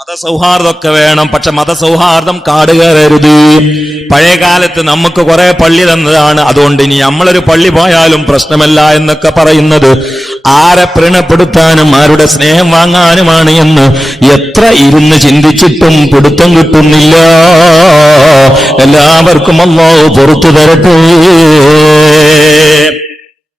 മതസൗഹാർദ്ദമൊക്കെ വേണം. പക്ഷെ മതസൗഹാർദ്ദം കാട് കയറരുത് പഴയ കാലത്ത് നമുക്ക് കുറെ പള്ളി തന്നതാണ്. അതുകൊണ്ട് ഇനി നമ്മളൊരു പള്ളി പോയാലും പ്രശ്നമല്ല എന്നൊക്കെ പറയുന്നത്. ആരെ പ്രണപ്പെടുത്താനും ആരുടെ സ്നേഹം വാങ്ങാനുമാണ് എന്ന് എത്ര ഇരുന്ന് ചിന്തിച്ചിട്ടും പിടുത്തം കിട്ടുന്നില്ല. എല്ലാവർക്കും അള്ളാഹു പുറത്തു തരട്ടെ.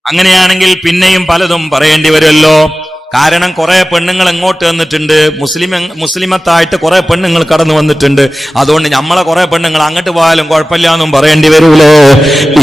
അങ്ങനെയാണെങ്കിൽ പിന്നെയും പലതും പറയേണ്ടി വരുമല്ലോ. കാരണം കുറെ പെണ്ണുങ്ങൾ എങ്ങോട്ട് വന്നിട്ടുണ്ട്? മുസ്ലിം മുസ്ലിമത്തായിട്ട് കുറെ പെണ്ണുങ്ങൾ കടന്നു വന്നിട്ടുണ്ട്. അതുകൊണ്ട് നമ്മളെ കുറെ പെണ്ണുങ്ങൾ അങ്ങോട്ട് പോയാലും കുഴപ്പമില്ല എന്നും പറയേണ്ടി വരൂലേ.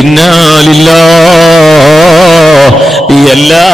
ഇന്നാലില്ല ഈ എല്ലാ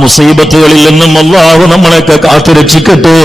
മുസീബത്തുകളിൽ നിന്നും അള്ളാഹു നമ്മളെയൊക്കെ കാത്തുരക്ഷിക്കട്ടെ.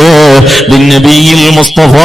മുസ്തഫ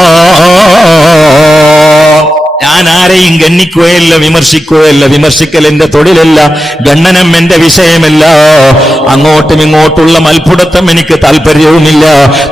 ഞാൻ ആരെയും ഗണ്ണിക്കുകയല്ല വിമർശിക്കുകയല്ല വിമർശിക്കൽ എന്റെ തൊഴിലല്ല ഗണ്ണനം എന്റെ വിഷയമല്ല. അങ്ങോട്ടും ഇങ്ങോട്ടുള്ള മത്ഭുടത്വം എനിക്ക് താല്പര്യവുമില്ല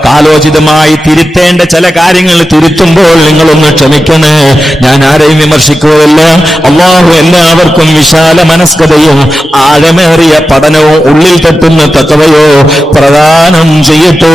കാലോചിതമായി തിരുത്തേണ്ട ചില കാര്യങ്ങൾ തിരുത്തുമ്പോൾ നിങ്ങളൊന്ന് ക്ഷമിക്കണേ. ഞാൻ ആരെയും വിമർശിക്കുകയല്ല അള്ളാഹു എല്ലാവർക്കും വിശാല മനസ്കതയും ആഴമേറിയ പഠനവും ഉള്ളിൽ തട്ടുന്ന തത്വയോ പ്രദാനം ചെയ്യട്ടെ.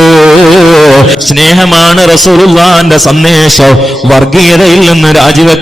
സ്നേഹമാണ് റസൂലുള്ളാന്റെ സന്ദേശം. വർഗീയതയിൽ നിന്ന്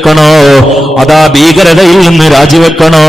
രാജിവെക്കണോ? അതാ ഭീകരതയിൽ നിന്ന് രാജിവെക്കണോ?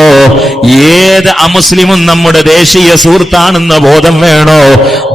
ഏത് അമുസ്ലിമും നമ്മുടെ ദേശീയ സുഹൃത്താണെന്ന ബോധം വേണോ?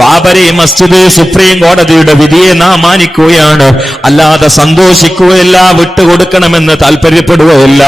ബാബരി മസ്ജിദ് സുപ്രീം കോടതിയുടെ വിധിയെ നാം മാനിക്കുകയാണ്. അല്ലാതെ സന്തോഷിക്കുകയല്ല വിട്ടുകൊടുക്കണമെന്ന് താല്പര്യപ്പെടുകയല്ല.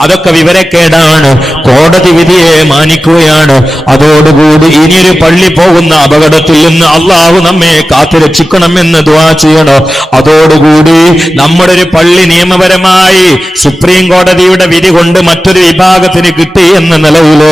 അതൊക്കെ വിവരക്കേടാണ്. കോടതി വിധിയെ മാനിക്കുകയാണ്. അതോടുകൂടി ഇനിയൊരു പള്ളി പോകുന്ന അപകടത്തിൽ നിന്ന് അള്ളാഹു നമ്മെ കാത്തുരക്ഷിക്കണമെന്ന് ദ്വാ ചെയ്യണം. അതോടുകൂടി നമ്മുടെ ഒരു പള്ളി നിയമപരമായി സുപ്രീം കോടതിയുടെ വിധി കൊണ്ട് മറ്റൊരു വിഭാഗത്തിന് കിട്ടി എന്ന നിലയിൽ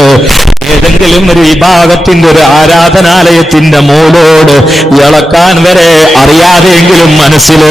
ഏതെങ്കിലും ഒരു വിഭാഗത്തിന്റെ ഒരു ആരാധനാലയത്തിന്റെ മൂലോട് ഇളക്കാൻ വരെ അറിയാതെയെങ്കിലും മനസ്സിൽ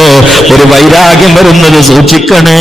ഒരു വൈരാഗ്യം വരുന്നത് സൂക്ഷിക്കണേ.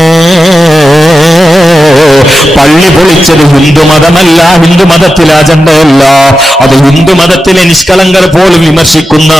പള്ളി പൊളിച്ചത് ഹിന്ദുമതമല്ല ഹിന്ദുമതത്തിൽ അജണ്ടയല്ല. അത് ഹിന്ദുമതത്തിലെ നിഷ്കളങ്കർ പോലും വിമർശിക്കുന്ന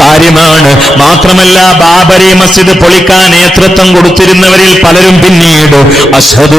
കാര്യമാണ്. മാത്രമല്ല ബാബരി മസ്ജിദ് പൊളിക്കാൻ നേതൃത്വം കൊടുത്തിരുന്നവരിൽ പലരും പിന്നീട് അഷ്ഹദു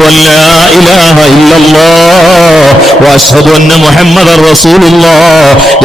വഅഷ്ഹദു അന്ന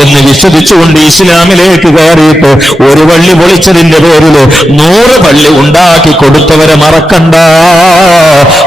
എന്ന് വിശ്വസിച്ചുകൊണ്ട് ഇസ്ലാമിലേക്ക് കയറിയിട്ട് ഒരു പള്ളി പൊളിച്ചതിന്റെ പേരിൽ നൂറ് പള്ളി ഉണ്ടാക്കി കൊടുത്തവരെ മറക്കണ്ട.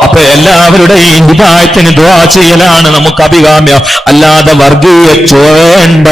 അപ്പൊ എല്ലാവരുടെയും ഹിതായത്തിന് ദ്വാ ചെയ്യലാണ് നമുക്ക് അഭികാമ്യം. അല്ലാതെ വർഗീയ ചേണ്ട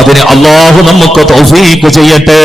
അതിന് അള്ളാഹു നമുക്ക് തൗഫീക്ക് ചെയ്യട്ടെ.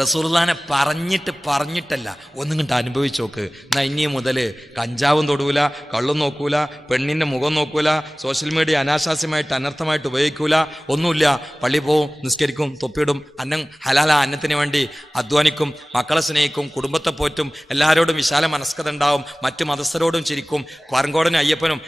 റസൂർലാനെ പറഞ്ഞിട്ട് പറഞ്ഞിട്ടല്ല. ഒന്നും കണ്ട് അനുഭവിച്ചു നോക്ക്. എന്നാ ഇനി മുതൽ കഞ്ചാവും തൊടൂല കള്ളും നോക്കൂല പെണ്ണിന്റെ മുഖം നോക്കൂല സോഷ്യൽ മീഡിയ അനാശാസ്യമായിട്ട് അനർത്ഥമായിട്ട് ഉപയോഗിക്കൂല ഒന്നുമില്ല. പള്ളി പോവും നിസ്കരിക്കും തൊപ്പിയിടും അന്നം ഹലാല അന്നത്തിന് വേണ്ടി അധ്വാനിക്കും മക്കളെ സ്നേഹിക്കും കുടുംബത്തെ പോറ്റും എല്ലാവരോടും വിശാല മനസ്കത ഉണ്ടാവും മറ്റു മതസ്ഥരോടും ചിരിക്കും പറങ്കോടനും അയ്യപ്പനും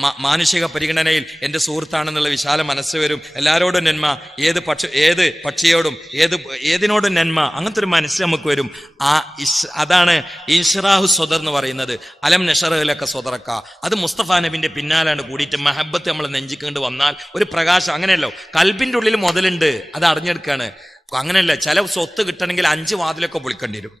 മാനുഷിക പരിഗണനയിൽ എന്റെ സുഹൃത്താണെന്നുള്ള വിശാല മനസ്സ് വരും. എല്ലാവരോടും നന്മ. ഏത് പക്ഷ ഏത് പക്ഷിയോടും ഏത് ഏതിനോടും നന്മ? അങ്ങനത്തെ ഒരു മനസ്സ് നമുക്ക് വരും. ആ ഇസ് അതാണ് ഇൻഷറാഹു സ്വദർ എന്ന് പറയുന്നത്. അലം നഷറയിലൊക്കെ സ്വദറക്ക. അത് മുസ്തഫ നബിന്റെ പിന്നാലാണ് കൂടിയിട്ട് മഹബത്ത് നമ്മൾ നെഞ്ചിക്കൊണ്ട് വന്നാൽ ഒരു പ്രകാശം അങ്ങനെയല്ലോ. കൽബിന്റെ ഉള്ളിൽ മുതലുണ്ട്. അത് അറിഞ്ഞെടുക്കുകയാണ് അങ്ങനെയല്ല ചില സ്വത്ത് കിട്ടണമെങ്കിൽ അഞ്ച് വാതിലൊക്കെ പൊളിക്കേണ്ടി വരും.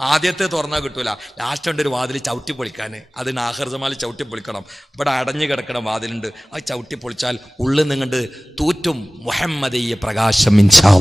ആദ്യത്തെ തുറന്നാൽ കിട്ടൂല. ലാസ്റ്റ് ഉണ്ട് ഒരു വാതിൽ ചവിട്ടി പൊളിക്കാൻ. അത് നാഹർജമാൽ ചവിട്ടി പൊളിക്കണം. ഇവിടെ അടഞ്ഞു കിടക്കണ വാതിലുണ്ട്. ആ ചവിട്ടി പൊളിച്ചാൽ ഉള്ളിൽ നിങ്ങണ്ട് തൂറ്റും മുഹമ്മദീയ പ്രകാശം ഇൻഷാ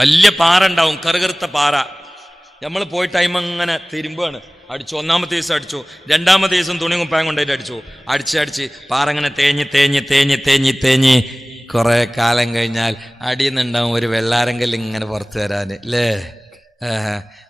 വലിയ പാറ ഉണ്ടാവും കറുകറുത്ത പാറ. നമ്മൾ പോയി ടൈം അങ്ങനെ തിരുമ്പാണ്. അടിച്ചു. ഒന്നാമത്തെ ദിവസം അടിച്ചു. രണ്ടാമത്തെ ദിവസം തുണി കുപ്പായം കൊണ്ടായിട്ട് അടിച്ചു. അടിച്ച് അടിച്ച് പാറ അങ്ങനെ തേഞ്ഞ് തേഞ്ഞ് തേഞ്ഞ് തേഞ്ഞ് തേഞ്ഞ് കുറെ കാലം കഴിഞ്ഞാൽ അടിയിൽ നിന്നുണ്ടാവും ഒരു വെള്ളാരങ്കൽ ഇങ്ങനെ പുറത്തു വരാൻ അല്ലേ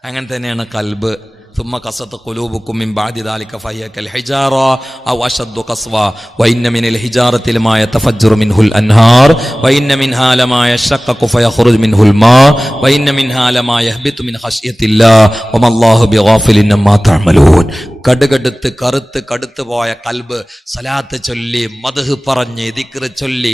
അങ്ങനെ തന്നെയാണ് കൽബ്. ثم قست قلوبكم من بعد ذلك فهي كالحجارة أو أشد قسوة وإن من الحجارة لما يتفجر منه الأنهار وإن منها لما يشقق فيخرج منه الماء وإن منها لما يهبط من خشية الله وما الله بغافل عما تعملون കടുകടുത്ത് കറുത്ത് കടുത്തു പോയ കൽബ് സലാത്ത് ചൊല്ലി മധു പറഞ്ഞ് ദിക്റ് ചൊല്ലി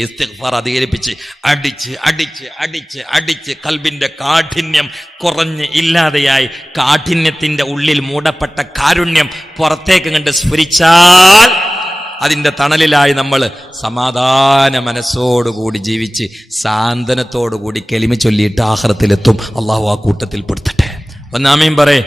ഇസ്തിഗ്ഫാർ അധികരിപ്പിച്ച് അടിച്ച് അടിച്ച് അടിച്ച് അടിച്ച് കൽബിന്റെ കാഠിന്യം കുറഞ്ഞ് ഇല്ലാതെയായി കാഠിന്യത്തിന്റെ ഉള്ളിൽ മൂടപ്പെട്ട കാരുണ്യം പുറത്തേക്ക് കണ്ട് സ്ഫുരിച്ചാൽ അതിന്റെ തണലിലായി നമ്മൾ സമാധാന മനസ്സോടുകൂടി ജീവിച്ച് സാന്ത്വനത്തോടുകൂടി കെലിമ ചൊല്ലിയിട്ട് ആഹ്റത്തിലെത്തും. അള്ളാഹു ആ കൂട്ടത്തിൽ പെടുത്തട്ടെ. ഒന്നാമയും പറയേ.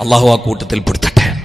അള്ളാഹു ആ കൂട്ടത്തിൽ പെടുത്തട്ടെ.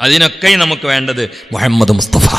അതിനൊക്കെ നമുക്ക് വേണ്ടത് മുഹമ്മദ് മുസ്തഫ.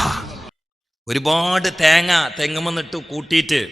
ഒരുപാട് തേങ്ങ തെങ്ങുമെന്നിട്ട് കൂട്ടിയിട്ട്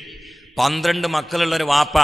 പന്ത്രണ്ട് മക്കളുള്ളൊരു വാപ്പ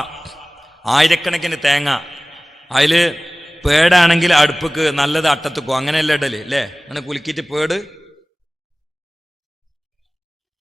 ആയിരക്കണക്കിന് തേങ്ങ. അതിൽ പേടാണെങ്കിൽ അടുപ്പക്ക് നല്ലത് അട്ടത്തുക്കോ അങ്ങനെയല്ല ഇടൽ അല്ലേ അങ്ങനെ കുലുക്കിയിട്ട് പേട്.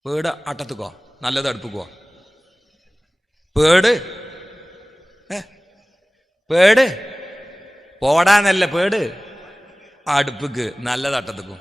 പേട് അട്ടത്തുക്കോ നല്ലത് അടുപ്പിക്കോ പേട്. പേട്. പോടാന്നല്ല പേട്. അടുപ്പിക്ക് നല്ലത് അട്ടത്തുക്കും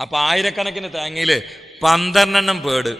അപ്പൊ ആയിരക്കണക്കിന് തേങ്ങയിൽ പന്ത്രണ്ടെണ്ണം പേട്.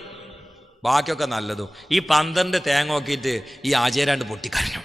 ബാക്കിയൊക്കെ നല്ലതും. ഈ പന്ത്രണ്ട് തേങ്ങ നോക്കിയിട്ട് ഈ ആചാരാണ്ട് പൊട്ടിക്കരഞ്ഞു.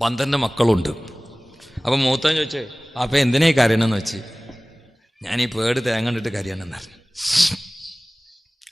പന്ത്രണ്ട് മക്കളുണ്ട്. അപ്പൊ മൂത്തൻ ചോദിച്ചു അപ്പൊ എന്തിനേ കരയണമെന്ന് വെച്ച്? ഞാൻ ഈ പേട് തേങ്ങ കണ്ടിട്ട് കരയണമെന്ന് പറഞ്ഞു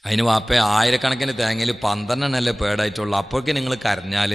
അതിന് വാപ്പ ആയിരക്കണക്കിന് തേങ്ങയിൽ പന്ത്രണ്ടെണ്ണല്ലേ പേടായിട്ടുള്ളൂ. അപ്പോഴേക്ക് നിങ്ങൾ കരഞ്ഞാൽ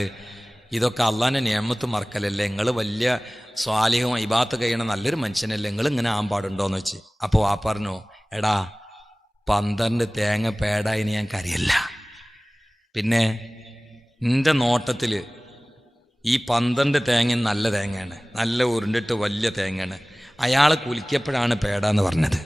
ഇതൊക്കെ അള്ളാന്റെ നിയമത്ത് മറക്കലല്ലേ? നിങ്ങൾ വലിയ സ്വാലിഹം ഇബാത്ത് കഴിയണ നല്ലൊരു മനുഷ്യനല്ലേ? നിങ്ങൾ ഇങ്ങനെ ആകാൻ പാടുണ്ടോയെന്ന് വെച്ച്. അപ്പോൾ ആ പറഞ്ഞു എടാ പന്ത്രണ്ട് തേങ്ങ പേടായിന് ഞാൻ കരയല്ല. പിന്നെ എന്റെ നോട്ടത്തിൽ ഈ പന്ത്രണ്ട് തേങ്ങ നല്ല തേങ്ങയാണ്. നല്ല ഉരുണ്ടിട്ട് വലിയ തേങ്ങയാണ്. അയാൾ കുലിക്കപ്പോഴാണ് പേടാന്ന് പറഞ്ഞത്.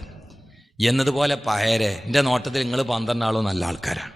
എന്നതുപോലെ പയരെ എന്റെ നോട്ടത്തിൽ നിങ്ങൾ പന്ത്രണ്ട് ആളും നല്ല ആൾക്കാരാണ്.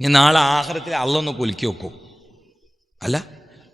ഇനി നാളെ ആഹാരത്തിൽ അള്ളൊന്ന് കുലുക്കി വെക്കും. അല്ല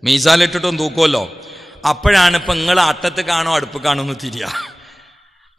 മീസാലിട്ടിട്ടൊന്ന് തൂക്കുമല്ലോ അപ്പോഴാണ് ഇപ്പം നിങ്ങൾ അട്ടത്ത് കാണോ അടുപ്പ് കാണോ എന്ന് തിരിയ.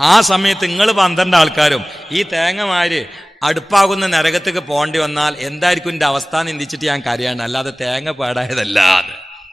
ആ സമയത്ത് നിങ്ങൾ പന്ത്രണ്ട് ആൾക്കാരും ഈ തേങ്ങമാര് അടുപ്പാകുന്ന നരകത്തേക്ക് പോകേണ്ടി വന്നാൽ എന്തായിരിക്കും എന്റെ അവസ്ഥ എന്ന് ഞാൻ കരയാണ്. അല്ലാതെ തേങ്ങ പാടായതല്ല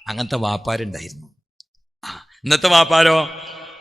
അങ്ങനത്തെ വാപ്പാരുണ്ടായിരുന്നു. ഇന്നത്തെ വാപ്പാരോ?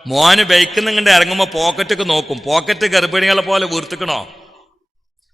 മോന് ബൈക്കിൽ ഇങ്ങോട്ട് ഇറങ്ങുമ്പോൾ പോക്കറ്റൊക്കെ നോക്കും. പോക്കറ്റ് ഗർഭിണികളെ പോലെ വീർത്തിക്കണോ?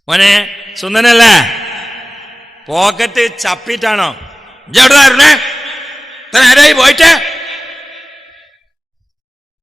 മോനെ സുന്ദനല്ലേ പോക്കറ്റ് ചപ്പിട്ടാണോ ഇജ്ജെവിടുന്നായിരുന്നേ ഇത്ര നേരായി പോയിട്ട്?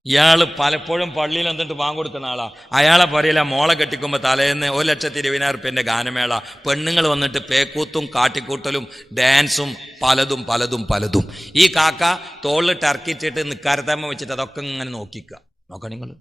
ഇയാൾ പലപ്പോഴും പള്ളിയിൽ എന്നിട്ട് കൊടുക്കുന്ന ആളാ. അയാളെ പറയില്ല മോളെ കെട്ടിക്കുമ്പോൾ തലേന്ന് ഒരു ലക്ഷത്തി ഇരുപതിനായിരം റുപ്യന്റെ ഗാനമേള. പെണ്ണുങ്ങൾ വന്നിട്ട് പേക്കൂത്തും കാട്ടിക്കൂട്ടലും ഡാൻസും പലതും പലതും പലതും. ഈ കാക്ക തോളിൽ ടർക്കിച്ചിട്ട് നിക്കാരത്തമ്മ വെച്ചിട്ട് അതൊക്കെ ഇങ്ങനെ നോക്കിക്കുക നോക്കാം നിങ്ങൾ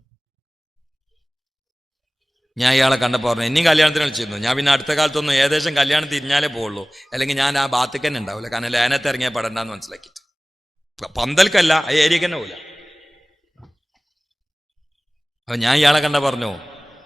ഞാൻ ഇയാളെ കണ്ടപ്പോൾ പറഞ്ഞു ഇനിയും കല്യാണത്തിന് വിളിച്ചിരുന്നു. ഞാൻ പിന്നെ അടുത്ത കാലത്തൊന്നും ഏകദേശം കല്യാണം തിരിഞ്ഞാലേ പോകുള്ളൂ അല്ലെങ്കിൽ ഞാൻ ആ ബാത്തിക്ക് തന്നെ ഉണ്ടാവില്ല. കാരണം ലേനത്ത് ഇറങ്ങിയാൽ പെടണ്ടെന്ന് മനസ്സിലാക്കിയിട്ട്. പന്തൽക്കല്ല ആ ഏരിയക്ക് പോകില്ല അപ്പൊ ഞാൻ ഇയാളെ കണ്ട പറഞ്ഞു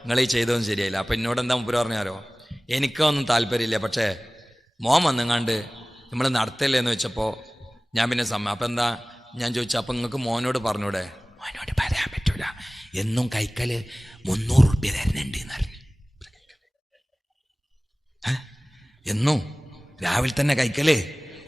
നിങ്ങൾ ഈ ചെയ്തതൊന്നും ശരിയായില്ല. അപ്പൊ എന്നോട് എന്താ മുപ്പര് പറഞ്ഞാരോ എനിക്കൊന്നും താല്പര്യമില്ല പക്ഷേ മോൻ വന്നങ്ങാണ്ട് നമ്മൾ നടത്തില്ലേ എന്ന് വെച്ചപ്പോൾ ഞാൻ പിന്നെ സമ്മ അപ്പം എന്താ? ഞാൻ ചോദിച്ചു അപ്പം നിങ്ങൾക്ക് മോനോട് പറഞ്ഞൂടെ? മോനോട് പറയാൻ പറ്റൂല. എന്നും കൈക്കൽ മുന്നൂറ് റുപ്യ തരുന്നുണ്ട് എന്ന് പറഞ്ഞു? എന്നും? രാവിലെ തന്നെ കൈക്കൽ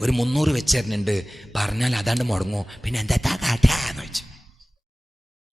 ഒരു മുന്നൂറ് വെച്ച് തരുന്നുണ്ട്. പറഞ്ഞാൽ അതാണ്ട് മുടങ്ങും. പിന്നെ എന്താ കാറ്റാന്ന് വെച്ചു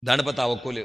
ഇതാണ് ഇപ്പോൾ തവക്കൂൽ.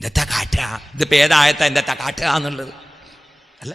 എന്താ കാറ്റ ഇത് ഏതായത്ത എന്താ കാറ്റാ എന്നുള്ളത്? അല്ല.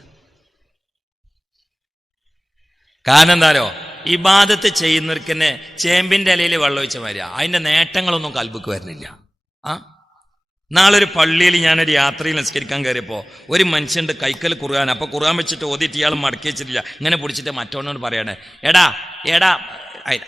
കാരണം എന്താലോ ഇബാദത്ത് ചെയ്യുന്നവർക്ക് തന്നെ ചേമ്പിന്റെ ഇലയിൽ വെള്ളം ഒഴിച്ച മാതിരി അതിന്റെ നേട്ടങ്ങളൊന്നും കൽബുക്ക് വരുന്നില്ല. ആ? നാളൊരു പള്ളിയിൽ ഞാനൊരു യാത്രയിൽ നിസ്കരിക്കാൻ കയറിയപ്പോൾ ഒരു മനുഷ്യന്റെ കൈക്കൽ കുറുകാൻ അപ്പോൾ കുറുകാൻ വെച്ചിട്ട് ഓതിയിട്ട് ഇയാൾ മടക്കി വെച്ചിട്ടില്ല. ഇങ്ങനെ പിടിച്ചിട്ട് മറ്റോനോട് പറയണേ എടാ എടാ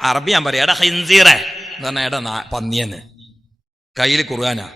അറബി ഞാൻ പറയാം എടാ ഹിൻസീറെ. എന്ന് പറഞ്ഞാൽ എടാ പന്നിയെന്ന്. കയ്യിൽ കുറുകാനാ.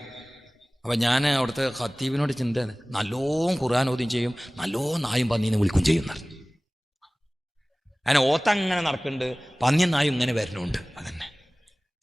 അപ്പൊ ഞാൻ അവിടുത്തെ ഖത്തീബിനോട് ചിന്ത നല്ലോം ഖുർആൻ ഓദ്യം ചെയ്യും. നല്ലോ നായും പന്നീന്ന് വിളിക്കും ചെയ്യും പറഞ്ഞു അങ്ങനെ ഓത്ത അങ്ങനെ നടക്കുന്നുണ്ട്. പന്നിയും നായും ഇങ്ങനെ വരുന്നുണ്ട് അതന്നെ.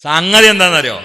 സംഗതി എന്താണെന്നറിയോ?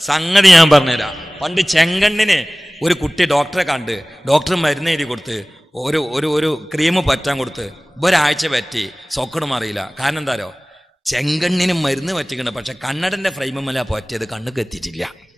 സംഗതി ഞാൻ പറഞ്ഞുതരാം. പണ്ട് ചെങ്കണ്ണിന് ഒരു കുട്ടി ഡോക്ടറെ കണ്ട്. ഡോക്ടർ മരുന്ന് എഴുതി കൊടുത്ത് ഒരു ഒരു ഒരു ക്രീം പറ്റാൻ കൊടുത്ത് ഒരാഴ്ച പറ്റി സൊക്കടും അറിയില്ല കാരണം എന്താ അറിയോ? ചെങ്കണ്ണിന് മരുന്ന് പറ്റിക്കണം പക്ഷെ കണ്ണടന്റെ ഫ്രെയിമല്ല പറ്റിയത് കണ്ണുക്ക് എത്തിയിട്ടില്ല.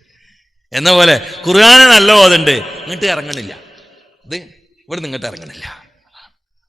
എന്ന പോലെ ഖുർആാനെ നല്ല ഓതുണ്ട് ഇങ്ങോട്ട് ഇറങ്ങണില്ല. ഇത് ഇവിടെ നിങ്ങട്ട് ഇറങ്ങണില്ല.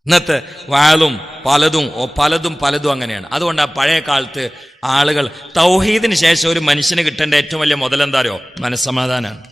ഇന്നത്തെ വാളും പലതും പലതും പലതും അങ്ങനെയാണ്. അതുകൊണ്ട് ആ പഴയ കാലത്ത് ആളുകൾ തൗഹീദിന് ശേഷം ഒരു മനുഷ്യന് കിട്ടേണ്ട ഏറ്റവും വലിയ മുതലെന്താരോ മനസ്സമാധാനമാണ്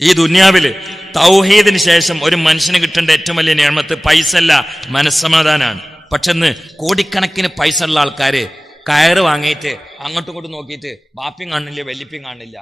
ഈ ദുന്യാവിൽ തൗഹീദിന് ശേഷം ഒരു മനുഷ്യന് കിട്ടേണ്ട ഏറ്റവും വലിയ നിയമത്ത് പൈസ അല്ല മനസ്സമാധാനമാണ് പക്ഷെ ഇന്ന് കോടിക്കണക്കിന് പൈസ ഉള്ള ആൾക്കാര് കയറ് വാങ്ങിയിട്ട് അങ്ങോട്ടും ഇങ്ങോട്ടും നോക്കിയിട്ട് ബാപ്പിയും കാണില്ല വെല്ലിപ്പിയും കാണില്ല.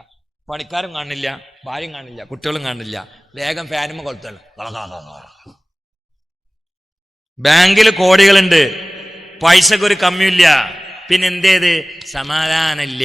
പണിക്കാരും കാണില്ല ഭാര്യയും കാണില്ല കുട്ടികളും കാണില്ല. വേഗം ഫാനുമ കൊളുത്താണ് ബാങ്കിൽ കോടികളുണ്ട്. പൈസക്ക് ഒരു കമ്മിയില്ല പിന്നെ എന്തേത്? സമാധാനമില്ല.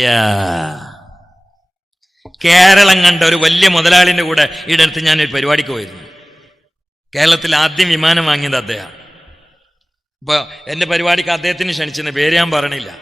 കേരളം കണ്ട ഒരു വലിയ മുതലാളിന്റെ കൂടെ ഇടത്ത് ഞാൻ ഒരു പരിപാടിക്ക് പോയിരുന്നു. കേരളത്തിൽ ആദ്യം വിമാനം വാങ്ങിയത് അദ്ദേഹം. ഇപ്പൊ എന്റെ പരിപാടിക്ക് അദ്ദേഹത്തിന് ക്ഷണിച്ചെന്ന് പേര് ഞാൻ പറഞ്ഞില്ല.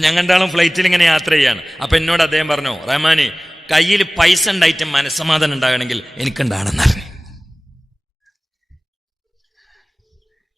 ഞങ്ങൾ രണ്ടാളും ഫ്ലൈറ്റിൽ ഇങ്ങനെ യാത്ര ചെയ്യാണ്. അപ്പൊ എന്നോട് അദ്ദേഹം പറഞ്ഞു റഹ്മാനി കയ്യിൽ പൈസ ഉണ്ടായിട്ട് മനസ്സമാധാനം ഉണ്ടാകണമെങ്കിൽ എനിക്കുണ്ടാണെന്ന് പറഞ്ഞു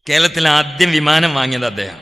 കേരളത്തിൽ ആദ്യം വിമാനം വാങ്ങിയത് അദ്ദേഹം.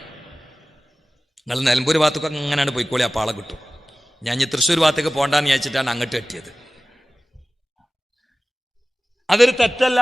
നിങ്ങൾ നിലമ്പൂർ ഭാഗത്തൊക്കെ അങ്ങനെയാണ് പോയിക്കോളി ആ പാള കിട്ടും. ഞാൻ ഇനി തൃശ്ശൂർ ഭാഗത്തേക്ക് പോകണ്ടെന്ന് വിചാരിച്ചിട്ടാണ് അങ്ങോട്ട് എത്തിയത് അതൊരു തെറ്റല്ല.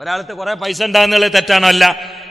ഒരാളത്തെ കുറെ പൈസ ഉണ്ടാകുന്നുള്ളത് തെറ്റാണോ അല്ല?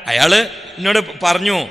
അയാൾ എന്നോട് പറഞ്ഞു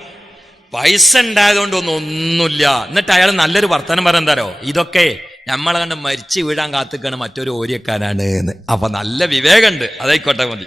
പൈസ ഉണ്ടായതുകൊണ്ടൊന്നും ഒന്നുമില്ല. എന്നിട്ട് അയാൾ നല്ലൊരു വർത്തമാനം പറയുന്നതാരോ ഇതൊക്കെ നമ്മളെ കണ്ട് മരിച്ചു വീഴാൻ കാത്തുക്കാണ് മറ്റൊരു ഓരിയക്കാനാണ് എന്ന്. അപ്പൊ നല്ല വിവേകമുണ്ട്. അതായിക്കോട്ടെ മതി.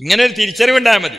ഇങ്ങനെ ഒരു തിരിച്ചറിവുണ്ടായാൽ മതി.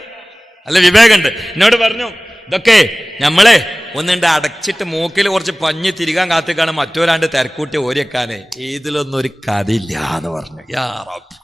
നല്ല വിവേകമുണ്ട്. എന്നോട് പറഞ്ഞു ഇതൊക്കെ നമ്മളെ ഒന്നുണ്ട് അടച്ചിട്ട് മൂക്കിൽ കുറച്ച് പഞ്ഞ് തിരികാൻ കാത്തുക്കാണ് മറ്റൊരാണ്ട് തിരക്കൂട്ടി ഓരിയക്കാന് ഇതിലൊന്നും ഒരു കഥയില്ല എന്ന് പറഞ്ഞു. യാ റബ്ബ്.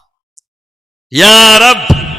യാ റബ്ബ്.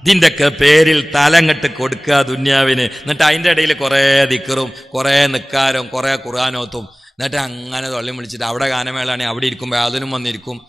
ഇതിന്റെയൊക്കെ പേരിൽ തലങ്ങട്ട് കൊടുക്കുക ദുന്യാവിന്. എന്നിട്ട് അതിന്റെ ഇടയിൽ കുറേ ദിക്കറും കുറേ നിക്കാരും കുറേ ഖുർആാനോത്തും എന്നിട്ട് അങ്ങനെ തൊള്ളി വിളിച്ചിട്ട് അവിടെ ഗാനമേളയാണെങ്കിൽ അവിടെ ഇരിക്കും വേദനും വന്നിരിക്കും.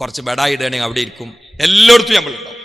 കുറച്ച് ബെഡായിടുകയാണെങ്കിൽ അവിടെ ഇരിക്കും. എല്ലായിടത്തും നമ്മളുണ്ടാവും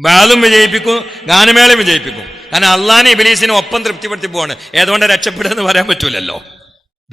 വേദം വിജയിപ്പിക്കും ഗാനമേളയും വിജയിപ്പിക്കും. കാരണം അള്ളാനെ ഇബിലീസിനെ ഒപ്പം തൃപ്തിപ്പെടുത്തി പോവാണ്. ഏതുകൊണ്ട് രക്ഷപ്പെടുമെന്ന് പറയാൻ പറ്റൂലല്ലോ.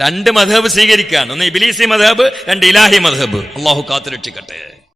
രണ്ട് മധബ് സ്വീകരിക്കുകയാണ്. ഒന്ന് ഇബിലീസി മധബ് രണ്ട് ഇലാഹി മധബ് അള്ളാഹു കാത്തു രക്ഷിക്കട്ടെ